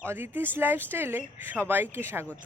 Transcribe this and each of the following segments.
অদিতিস লাইফস্টাইলে সবাইকে স্বাগত।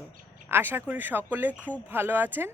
আশা করি সকলে খুব ভালো আছেন।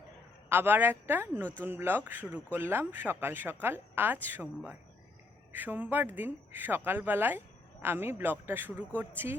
আবার একটা নতুন ব্লগ শুরু করলাম সকাল সকাল, আজ সোমবার। সোমবার দিন সকালবেলায় আমি ব্লগটা শুরু করছি।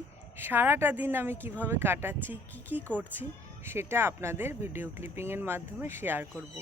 সারাটা দিন আমি কীভাবে কাটাচ্ছি, কি কি করছি, সেটা আপনাদের ভিডিও ক্লিপিংয়ের মাধ্যমে শেয়ার করব।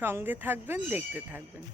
সঙ্গে থাকবেন, দেখতে থাকবেন।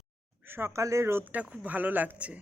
সকালে রোদটা খুব ভালো লাগছে।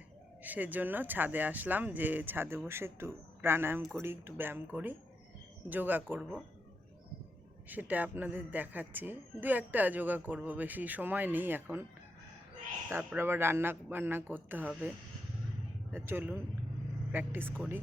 সেজন্য ছাদে আসলাম যে ছাদে বসে একটু প্রাণায়াম করি, একটু ব্যায়াম করি, যোগা করব। সেটা আপনাদের দেখাচ্ছি। দু একটা যোগা করব, বেশি সময় নেই এখন। তারপর আবার রান্না বান্না করতে হবে। চলুন প্র্যাকটিস করি।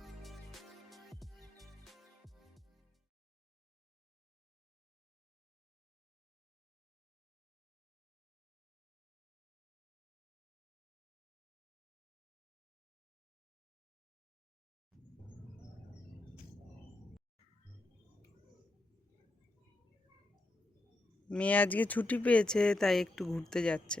মেয়ে আজকে ছুটি পেয়েছে, তাই একটু ঘুরতে যাচ্ছে।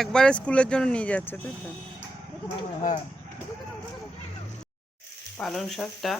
একবারে স্কুলের জন্য নিয়ে যাচ্ছে, তাই তো? হ্যাঁ। পালং শাকটা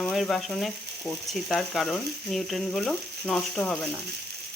এময়ের বাসনে করছি তার কারণ নিউট্রেনগুলো নষ্ট হবে না।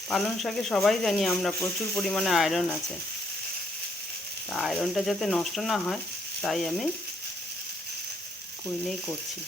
পালং শাকে সবাই জানি আমরা প্রচুর পরিমাণে আয়রন আছে। তা আয়রনটা যাতে নষ্ট না হয়, তাই আমি কুইনেই করছি।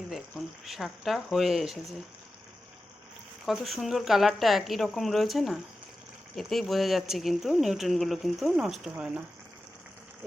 এই দেখুন, শাকটা হয়ে এসেছে। কত সুন্দর কালারটা একই রকম রয়েছে না? এতেই বোঝা যাচ্ছে কিন্তু নিউট্রেনগুলো কিন্তু নষ্ট হয় না।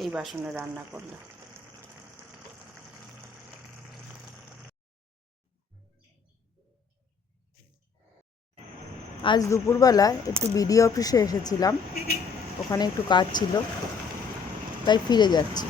এই বাসনে রান্না করলে আজ দুপুরবেলা একটু বিডিও অফিসে এসেছিলাম। ওখানে একটু কাজ ছিল, তাই ফিরে যাচ্ছি।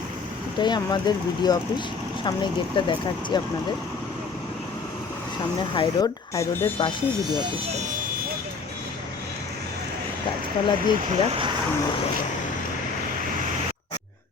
এটাই আমাদের বিডিও অফিস। সামনে গেটটা দেখাচ্ছি আপনাদের। সামনে হাই রোড, হাই রোডের পাশেই বিডিও অফিসটা। গাছপালা দিয়ে ঘেরা সুন্দর জায়গা।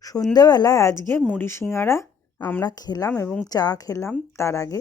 সন্ধেবেলায় আজকে মুড়ি সিঙাড়া আমরা খেলাম এবং চা খেলাম তার আগে।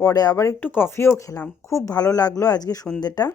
পরে আবার একটু কফিও খেলাম। খুব ভালো লাগল আজকে সন্ধেটা।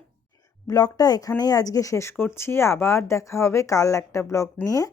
ব্লগটা এখানেই আজকে শেষ করছি। আবার দেখা হবে কাল একটা ব্লগ নিয়ে।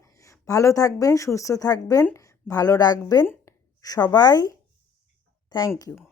ভালো থাকবেন, সুস্থ থাকবেন, ভালো রাখবেন। সবাই থ্যাংক ইউ